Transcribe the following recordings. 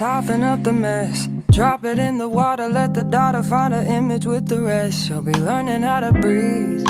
Soften up the mess, drop it in the water, let the daughter find her image with the rest. She'll be learning how to breathe.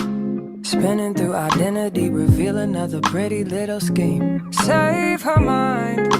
Spinning through identity, reveal another pretty little scheme. Save her mind,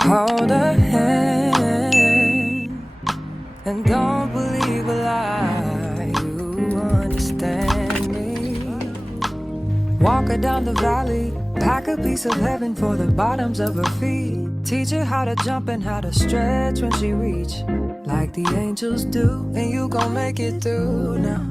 hold her hand, and don't believe a lie. You understand me. Walk her down the valley, pack a piece of heaven for the bottoms of her feet. Teach her how to jump and how to stretch when she reach, like the angels do, and you gon' make it through now.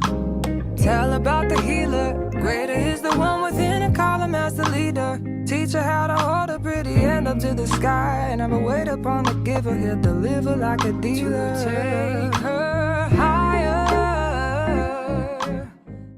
Tell about the healer, greater is the one within and call him as the leader. Teach her how to hold a pretty hand up to the sky, and never wait upon the giver, he'll deliver like a dealer. Take her higher.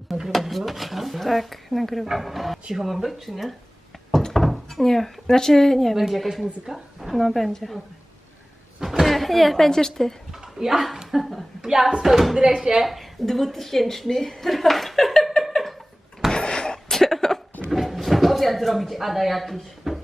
Nagrywasz vloga? Tak, nagrywam. Cicho mam być, czy nie? Nie, znaczy nie wiem. Będzie jakaś muzyka? No będzie. Nie, nie, będziesz ty. Ja? Ja w swoim dresie 2000 rok. Obiad zrobić Ada jakiś.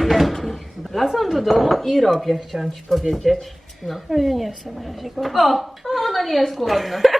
Jaki? Do domu i robię, chciałam ci powiedzieć. No. No ja nie jestem na razie głodna. O! o, Ona nie jest głodna.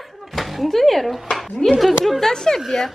No to nie rób. No to zrób dla siebie.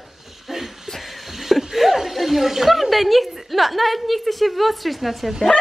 Kurde, nie chcę, no, nawet nie chcę się wyostrzyć na ciebie.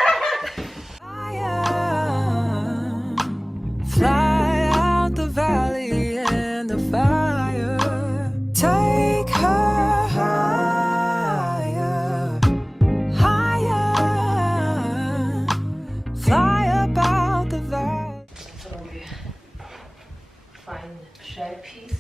Fajny przepis.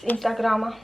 Z Instagrama.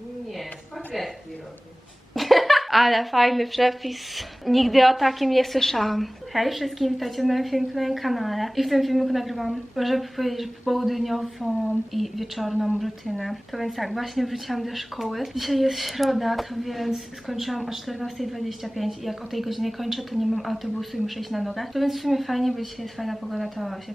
Nie, spaghetti robię. Ale fajny przepis. Nigdy o takim nie słyszałam. Hej wszystkim, witajcie na moim na moim kanale. I w tym filmiku nagrywam, żeby powiedzieć, że popołudniową i wieczorną rutynę. To więc tak, właśnie wróciłam do szkoły. Dzisiaj jest środa, to więc skończyłam o 14.25 i jak o tej godzinie kończę, to nie mam autobusu i muszę iść na nogę. To więc w sumie fajnie, bo dzisiaj jest fajna pogoda, to się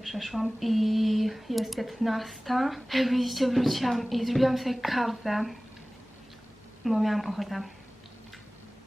przeszłam. I jest 15. Jak widzicie, wróciłam i zrobiłam sobie kawę, bo miałam ochotę.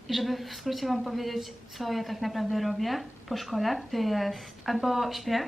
I żeby w skrócie Wam powiedzieć, co ja tak naprawdę robię po szkole, to jest albo śpię,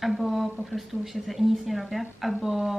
albo po prostu siedzę i nic nie robię, albo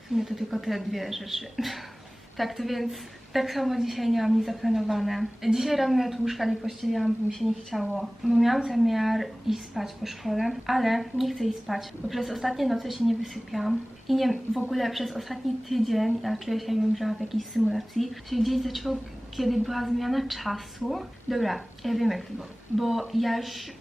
w sumie to tylko te dwie rzeczy. tak, to więc tak samo dzisiaj nie mam nic zaplanowane. Dzisiaj rano nawet łóżka nie pościeliłam, bo mi się nie chciało, bo miałam zamiar iść spać po szkole, ale nie chcę iść spać, bo przez ostatnie noce się nie wysypiałam. I nie w ogóle przez ostatni tydzień ja czuję się jakbym żyła w jakiejś symulacji. Się gdzieś zaczęło, kiedy była zmiana czasu. Dobra, ja wiem jak to było. Bo ja już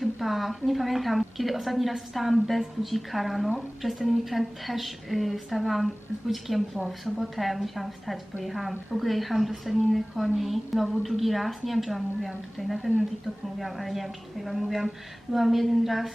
chyba nie pamiętam, kiedy ostatni raz wstałam bez budzika rano. Przez ten weekend też y, wstawałam z budzikiem, bo w sobotę musiałam wstać, bo jechałam. W ogóle jechałam do Stadniny Koni znowu drugi raz. Nie wiem, czy Wam mówiłam tutaj, na pewno na TikToku mówiłam, ale nie wiem, czy tutaj Wam mówiłam. Byłam jeden raz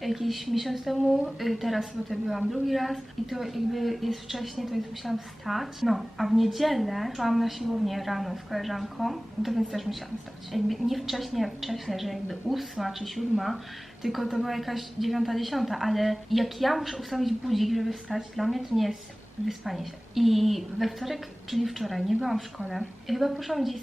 jakiś miesiąc temu, y, teraz sobotę byłam drugi raz i to jakby jest wcześniej, to więc musiałam wstać. No, a w niedzielę szłam na siłownię rano z koleżanką, to więc też musiałam wstać. Jakby nie wcześniej, wcześniej, że jakby ósma czy siódma, tylko to była jakaś dziewiąta, dziesiąta, ale jak ja muszę ustawić budzik, żeby wstać, dla mnie to nie jest wyspanie się. I we wtorek, czyli wczoraj, nie byłam w szkole. Chyba poszłam gdzieś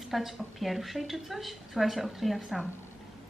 spać o pierwszej czy coś. Słuchajcie, o której ja wstałam.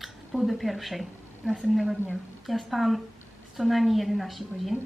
W pół do pierwszej następnego dnia. Ja spałam co najmniej 11 godzin.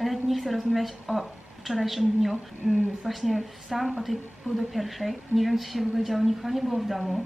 Ja nawet nie chcę rozmawiać o wczorajszym dniu. Mm, Właśnie wstałam o tej pół do pierwszej. Nie wiem, co się w ogóle działo, nikogo nie było w domu.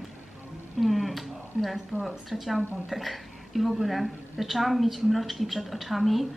Mm, zaraz, bo straciłam wątek. I w ogóle zaczęłam mieć mroczki przed oczami.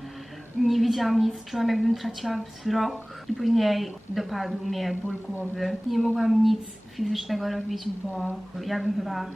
Nie widziałam nic, czułam jakbym traciła wzrok. I później dopadł mnie ból głowy. Nie mogłam nic fizycznego robić, bo ja bym chyba,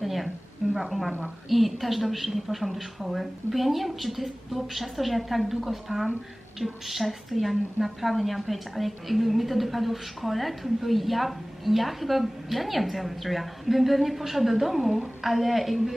ja nie wiem, bym chyba umarła. I też dobrze, że nie poszłam do szkoły. Bo ja nie wiem, czy to jest, było przez to, że ja tak długo spałam, czy przez to ja naprawdę nie mam pojęcia, ale jak- jakby mnie to dopadło w szkole, to by ja, ja chyba, ja nie wiem co ja bym zrobiła. Bym pewnie poszła do domu, ale jakby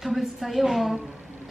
to by zajęło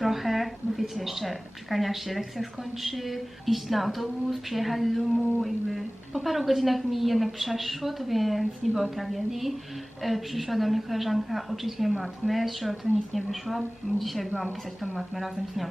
trochę, bo wiecie, jeszcze czekania aż się lekcja skończy, iść na autobus, przyjechać do domu, jakby po paru godzinach mi jednak przeszło, to więc nie było tragedii. E, Przyszła do mnie koleżanka uczyć mnie matmy, z czego to nic nie wyszło. Dzisiaj byłam pisać tą matmę razem z nią.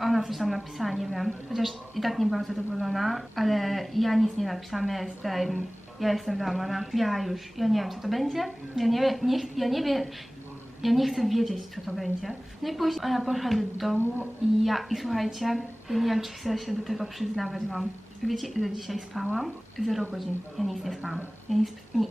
Ona coś tam napisała, nie wiem, chociaż i tak nie byłam zadowolona, ale ja nic nie napisałam, ja jestem, ja jestem załamana. Ja już, ja nie wiem co to będzie, ja nie, nie, ja nie wiem, ja nie chcę wiedzieć, co to będzie. No i później ona poszła do domu i ja, i słuchajcie, ja nie wiem, czy chcę się do tego przyznawać wam. Wiecie, ile dzisiaj spałam? Zero godzin. Ja nic nie spałam. Ja nic, nie,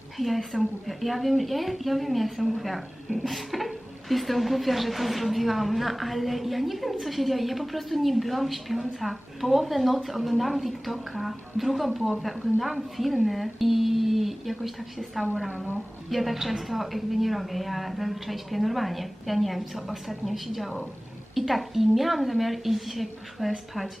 ja jestem głupia. Ja wiem, ja, ja wiem, ja jestem głupia. jestem głupia, że to zrobiłam, no ale ja nie wiem, co się dzieje. Ja po prostu nie byłam śpiąca. Połowę nocy oglądałam TikToka, drugą połowę oglądałam filmy i jakoś tak się stało rano. Ja tak często jakby nie robię, ja zazwyczaj śpię normalnie. Ja nie wiem, co ostatnio się działo. I tak, i miałam zamiar i dzisiaj poszła spać,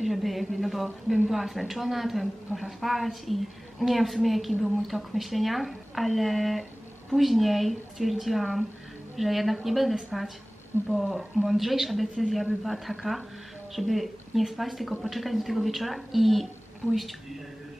żeby jakby, no bo bym była zmęczona, to bym poszła spać i nie wiem w sumie jaki był mój tok myślenia, ale później stwierdziłam, że jednak nie będę spać, bo mądrzejsza decyzja by była taka, żeby nie spać, tylko poczekać do tego wieczora i pójść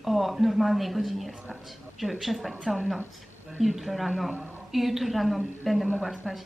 o normalnej godzinie spać, żeby przespać całą noc. Jutro rano, jutro rano będę mogła spać.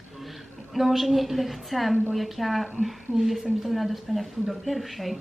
No może nie ile chcę, bo jak ja nie jestem zdolna do spania w pół do pierwszej,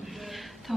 to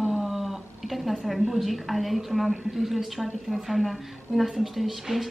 i tak nastawiam budzik, ale jutro mam, jutro jest czwartek, to jest na 12.45,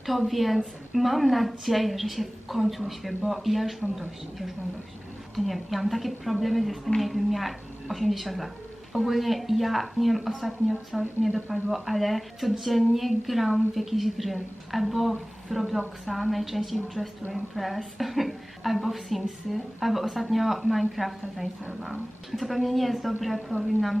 to więc mam nadzieję, że się w końcu uśpię, bo ja już mam dość, ja już mam dość. Nie wiem, ja mam takie problemy ze spaniem, jakbym miała 80 lat. Ogólnie ja, nie wiem ostatnio co mnie dopadło, ale codziennie gram w jakieś gry. Albo w Robloxa, najczęściej w Dress to Impress, albo w Simsy, albo ostatnio Minecrafta zainstalowałam. Co pewnie nie jest dobre, powinnam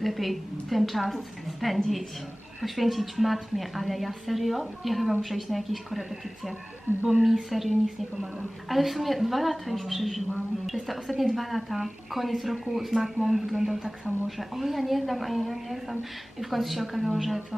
lepiej ten czas spędzić, poświęcić matmie, ale ja serio, ja chyba muszę iść na jakieś korepetycje, bo mi serio nic nie pomaga. Ale w sumie dwa lata już przeżyłam. Przez te ostatnie dwa lata, koniec roku z matmą wyglądał tak samo, że o ja nie zdam, a ja nie zdam i w końcu się okazało, że to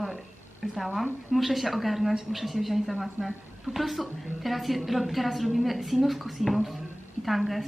zdałam. Muszę się ogarnąć, muszę się wziąć za matmę. Po prostu teraz, teraz robimy sinus, cosinus i tanges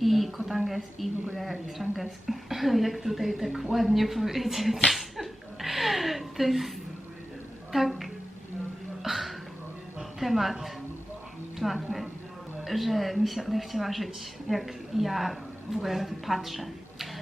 i kotanges i w ogóle stranges. Jak tutaj tak ładnie powiedzieć. To jest tak temat matmy, że mi się odechciała żyć, jak ja w ogóle na to patrzę.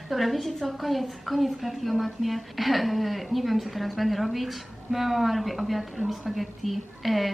Dobra, wiecie co? Koniec, koniec klatki o matmie. nie wiem, co teraz będę robić. Moja mama robi obiad, robi spaghetti. E,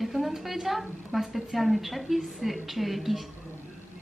jak ona to powiedziała? Ma specjalny przepis, czy jakiś,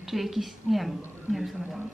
czy jakiś, nie wiem, nie wiem co ona tam.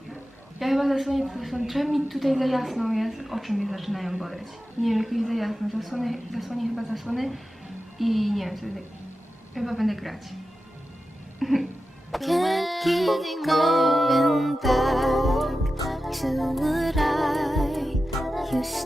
Ja chyba zasłonię telefon, trochę mi tutaj za jasno jest, oczy mi zaczynają boleć. Nie wiem, jakoś za jasno, zasłonię, zasłonię chyba zasłony i nie wiem co będę, chyba będę grać.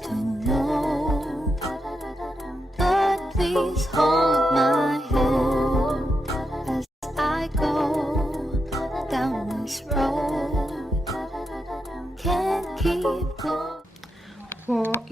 Can't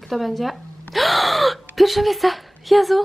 kto będzie? Pierwsze miejsce! Jezu!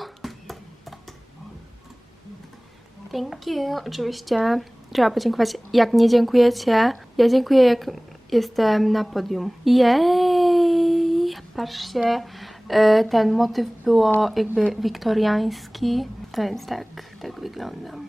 Thank you. Oczywiście trzeba podziękować. Jak nie dziękujecie, ja dziękuję jak jestem na podium. Jej! Patrzcie, e, ten motyw było jakby wiktoriański, więc tak, tak wyglądam.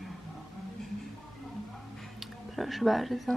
Proszę bardzo.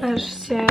Patrzcie,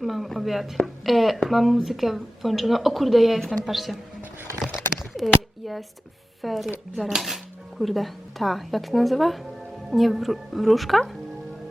mam obiad. E, mam muzykę włączoną. O kurde, ja jestem, patrzcie. E, jest fery, zaraz, kurde, ta, jak się nazywa? Nie wró- wróżka?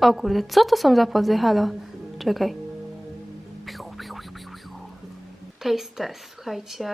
O kurde, co to są za pozy? Halo, czekaj. Taste test, słuchajcie.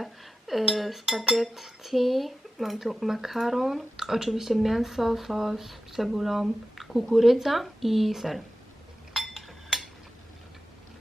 E, spaghetti, mam tu makaron, oczywiście mięso, sos z cebulą, kukurydza i ser.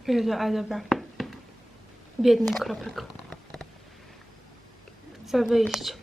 Jezu, ale dobra. Biedny kropek. Chcę wyjść.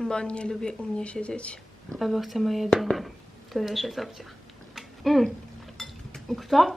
Bo nie lubi u mnie siedzieć. Albo chce moje jedzenie. To też jest opcja. Mm. Kto?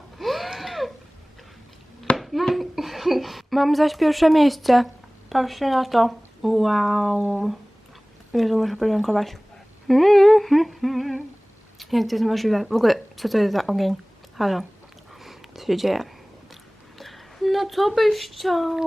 Mm. Mam zaś pierwsze miejsce. Patrzcie na to. Wow. Jezu, muszę podziękować. Mm, mm, mm. Jak to jest możliwe? W ogóle, co to jest za ogień? Halo. Co się dzieje? No co byś chciał?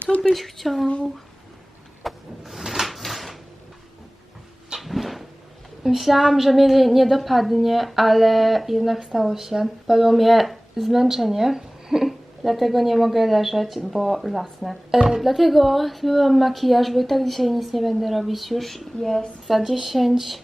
Co byś chciał? Myślałam, że mnie nie, nie dopadnie, ale jednak stało się. Padło mnie zmęczenie. Dlatego nie mogę leżeć, bo zasnę. E, dlatego zmyłam makijaż, bo i tak dzisiaj nic nie będę robić. Już jest za 10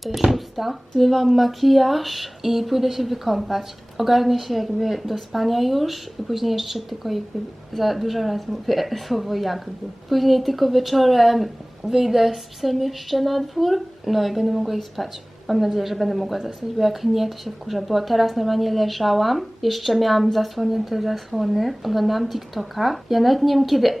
e, szósta. Zmywam makijaż i pójdę się wykąpać. Ogarnę się jakby do spania już i później jeszcze tylko jakby za dużo razy mówię słowo jakby. Później tylko wieczorem wyjdę z psem jeszcze na dwór, no i będę mogła iść spać. Mam nadzieję, że będę mogła zasnąć, bo jak nie, to się wkurzę, bo teraz normalnie leżałam, jeszcze miałam zasłonięte zasłony, oglądałam TikToka. Ja nawet nie wiem, kiedy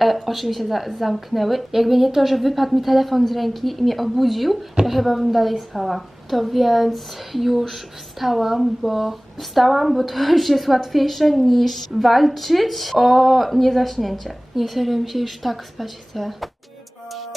e, oczy mi się za zamknęły. Jakby nie to, że wypadł mi telefon z ręki i mnie obudził, ja chyba bym dalej spała. To więc już wstałam, bo wstałam, bo to już jest łatwiejsze niż walczyć o niezaśnięcie. Nie serio mi się już tak spać chce.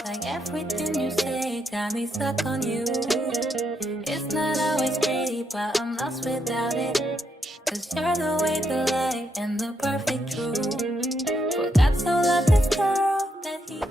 Like everything you say got me stuck on you. Not always pretty, but I'm lost without it. Cause you're the way, the light, and the perfect truth. Forgot to love this girl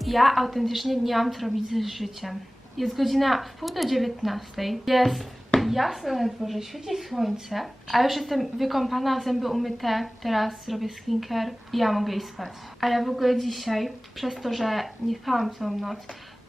Ja autentycznie nie mam co robić ze życiem. Jest godzina w pół do dziewiętnastej. Jest jasno na dworze, świeci słońce, a już jestem wykąpana, zęby umyte. Teraz zrobię skincare i ja mogę iść spać. A ja w ogóle dzisiaj, przez to, że nie spałam całą noc,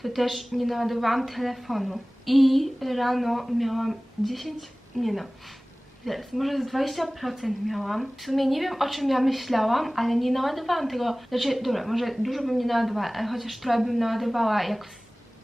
to też nie naładowałam telefonu. I rano miałam 10, nie no, Zaraz, może z 20% miałam. W sumie nie wiem o czym ja myślałam, ale nie naładowałam tego. Znaczy, dobra, może dużo bym nie naładowała, ale chociaż trochę bym naładowała, jak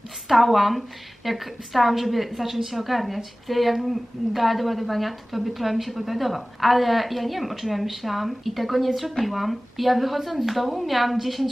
wstałam, jak wstałam, żeby zacząć się ogarniać. Wtedy jakbym dała do ładowania, to, to by trochę mi się podładował. Ale ja nie wiem o czym ja myślałam i tego nie zrobiłam. Ja wychodząc z domu miałam 10%.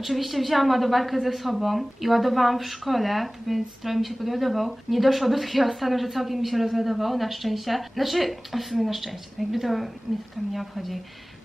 Oczywiście wzięłam ładowarkę ze sobą i ładowałam w szkole, to więc trochę mi się podładował. Nie doszło do takiego stanu, że całkiem mi się rozładował, na szczęście. Znaczy, w sumie na szczęście, jakby to mnie to tam nie obchodzi.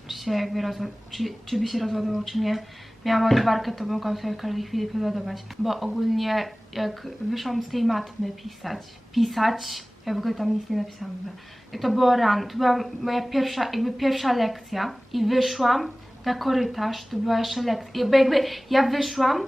Czy się jakby rozła- czy, czy by się rozładował, czy nie. Miałam ładowarkę, to mogłam sobie w każdej chwili podładować. Bo ogólnie jak wyszłam z tej matmy pisać, pisać, ja w ogóle tam nic nie napisałam w. To było rano, to była moja pierwsza, jakby pierwsza lekcja i wyszłam na korytarz, to była jeszcze lekcja. Jakby, jakby ja wyszłam,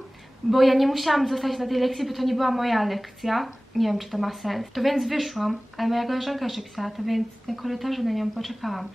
bo ja nie musiałam zostać na tej lekcji, bo to nie była moja lekcja. Nie wiem, czy to ma sens. To więc wyszłam, ale moja koleżanka jeszcze pisała, to więc na korytarzu na nią poczekałam.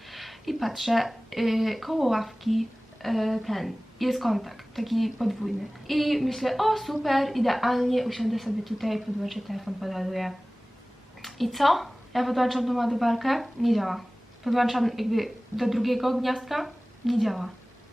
I patrzę, yy, koło ławki yy, ten, jest kontakt, taki podwójny. I myślę, o super, idealnie, usiądę sobie tutaj, podłączę telefon, podaluję. I co? Ja podłączam tą ładowarkę, nie działa. Podłączam jakby do drugiego gniazdka, nie działa.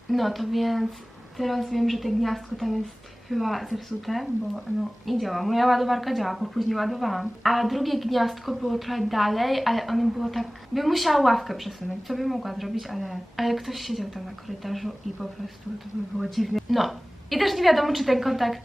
No to więc teraz wiem, że te gniazdko tam jest chyba zepsute, bo no nie działa. Moja ładowarka działa, bo później ładowałam. A drugie gniazdko było trochę dalej, ale ono było tak... Bym musiała ławkę przesunąć, co bym mogła zrobić, ale, ale ktoś siedział tam na korytarzu i po prostu to by było dziwne. No. I też nie wiadomo, czy ten kontakt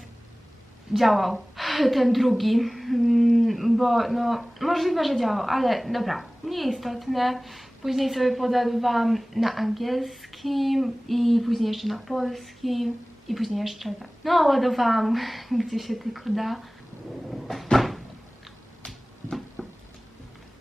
działał. Ten drugi. Mm, Bo no, możliwe, że działał, ale dobra, nieistotne. Później sobie podładowałam na angielskim i później jeszcze na polskim i później jeszcze tak. No, ładowałam gdzie się tylko da.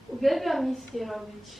Uwielbiam nic nie robić.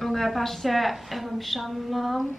Mogę, patrzcie, jaką szam mam.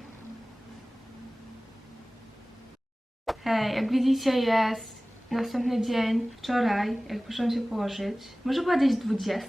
Hej, jak widzicie jest następny dzień, wczoraj, jak poszłam się położyć. Może była gdzieś 20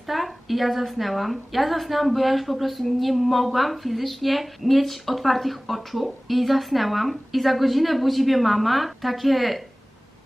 i ja zasnęłam. Ja zasnęłam, bo ja już po prostu nie mogłam fizycznie mieć otwartych oczu i zasnęłam. I za godzinę budzi mnie mama, takie,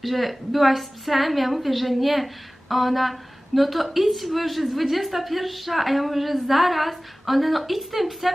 że byłaś z psem, ja mówię, że nie. Ona, no to idź, bo już jest 21, a ja mówię, że zaraz. Ona, no idź z tym psem.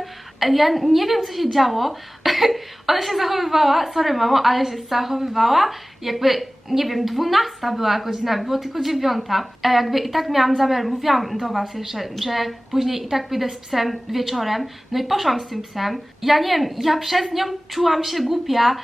Ja nie wiem, co się działo. Ona się zachowywała, sorry mamo, ale się zachowywała, jakby, nie wiem, 12 była godzina, było tylko 9. E, jakby i tak miałam zamiar, mówiłam do was jeszcze, że później i tak pójdę z psem wieczorem. No i poszłam z tym psem. Ja nie wiem, ja przez nią czułam się głupia,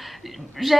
że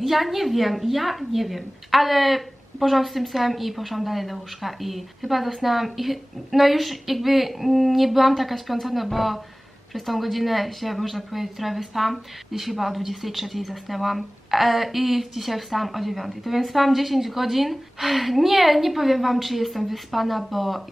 ja nie wiem, ja nie wiem. Ale poszłam z tym psem i poszłam dalej do łóżka i chyba zasnęłam i no już jakby nie byłam taka śpiąca, no bo przez tą godzinę się, można powiedzieć, trochę wyspałam. Dziś chyba o 23 zasnęłam e, i dzisiaj wstałam o 9. To więc spałam 10 godzin. Nie, nie powiem wam, czy jestem wyspana, bo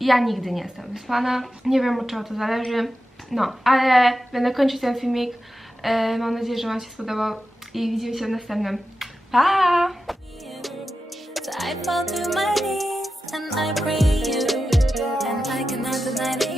ja nigdy nie jestem wyspana. Nie wiem, od czego to zależy. No, ale będę kończyć ten filmik. E, mam nadzieję, że wam się spodobał i widzimy się w następnym. Pa! So I fall to my knees and I pray you, and I cannot deny the